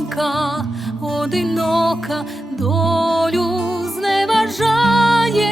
донька одинока долю зневажає,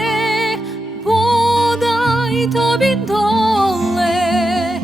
подай тобі доле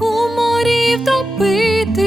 у морі втопитись,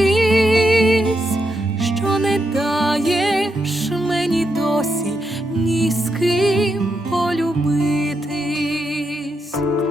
що не даєш мені досі ні з ким полюбитись,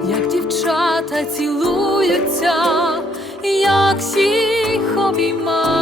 як дівчата цілуються, як всіх обіймають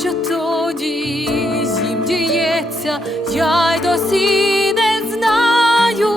що тоді з ним діється, я й досі не знаю,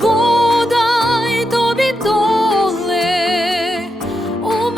бодай тобі доле у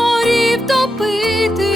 втопитись,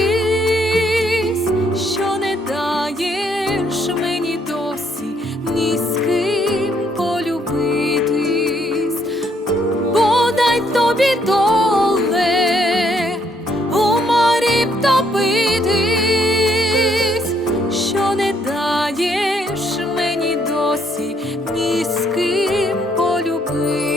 що не даєш мені досі ні.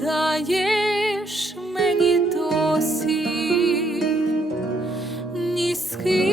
даєш мені досі ні з ким.